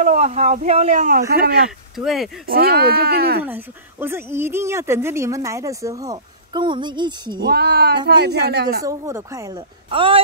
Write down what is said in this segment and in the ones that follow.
了，好漂亮啊！看到没有？对，所以我就跟林总来说，我说一定要等着你们来的时候，跟我们一起哇，分享那个！收获的快乐。哎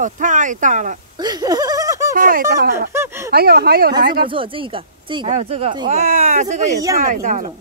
呦，太大了，太大了！还有还有哪一个？不错，这个这个还有这个哇，这个也太大了。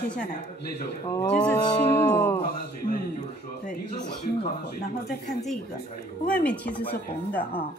切下来，就是青萝，嗯，对，青萝，然后再看这个，外面其实是红的啊。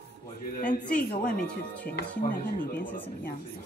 但这个外面却是全新的，看里边是什么样子。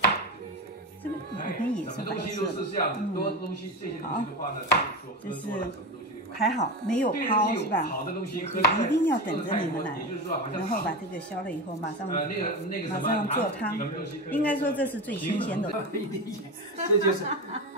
这个里边也是白色的，嗯，好，就是还好没有抛是吧？一定要等着你们来，然后把这个削了以后，马上马上做汤。应该说这是最新鲜的。这就是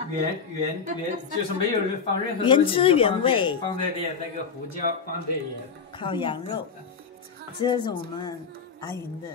原原原，就是没有人放任何原汁原味，放在点那个胡椒，放点盐。烤羊肉，这是我们。阿云的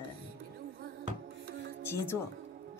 杰作，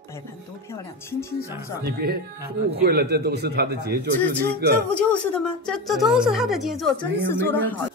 摆盘多漂亮，清清爽爽。你别误会了，这都是他的杰作。这这这不就是的吗？这这都是他的杰作，真是做的好。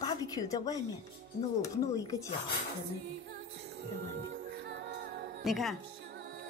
Barbecue 在外面露露一个脚在那里，在外面。你看，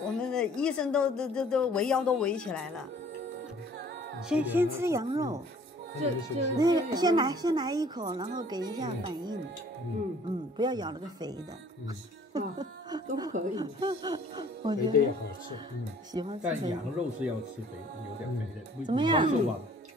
我们的医生都都都都围腰都围起来了。先先吃羊肉。就就那先来先来一口，然后给一下反应。嗯嗯，不要咬了个肥的。嗯，都可以。我觉得也好吃。嗯，喜欢吃。但羊肉是要吃肥，有点肥的。怎么样？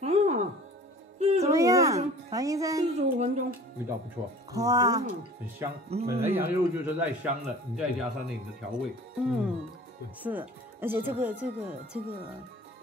嗯，怎么样？黄医生。四十五分钟。味道不错。好啊。很香，本来羊肉就是带香的，你再加上那个调味。嗯，是，而且这个这个这个。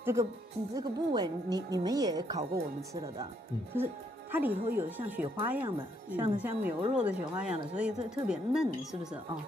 这个你这个部位，你你们也烤过我们吃了的，嗯，就是它里头有像雪花一样的，像像牛肉的雪花一样的，所以这特别嫩，是不是啊？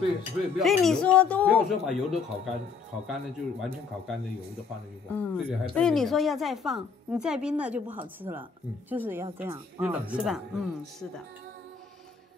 对，所以不要。所以你说都不要说把油都烤干，烤干了就完全烤干的油的话呢就嗯，这个还所以你说要再放，你再冰了就不好吃了，嗯，就是要这样，是吧？嗯，是的。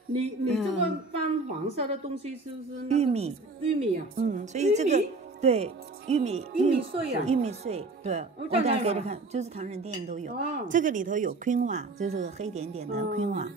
你你这个放黄色的东西是不是玉米？玉米啊，嗯，所以这个。对，玉米玉米碎啊，玉米碎，对，我等下给你看，就是唐人店都有。这个里头有 quinoa，就是黑点点的 quinoa，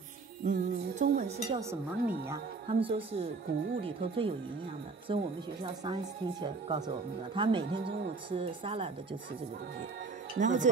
嗯，中文是叫什么米呀？他们说是谷物里头最有营养的，所以我们学校 science teacher 告诉我们的，他每天中午吃 salad 就吃这个东西。然后这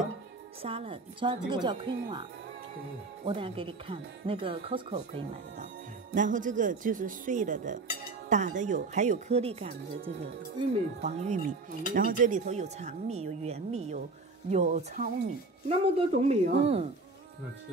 salad，它这个叫 quinoa，我等下给你看，那个 Costco 可以买得到。然后这个就是碎了的。打的有，还有颗粒感的这个玉米，黄玉米，然后这里头有长米，有圆米，有有糙米，那么多种米哦。嗯，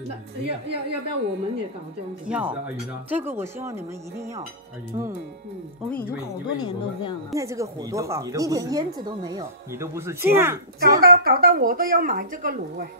那要要要不要我们也搞这样子？要，阿姨呢？这个我希望你们一定要。阿姨，嗯嗯，我们已经，好多年都这样了。现在这个火多好，一点烟子都没有。你都不是这样搞到搞到我都要买这个炉哎。